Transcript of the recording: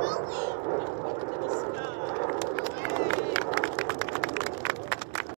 Oh,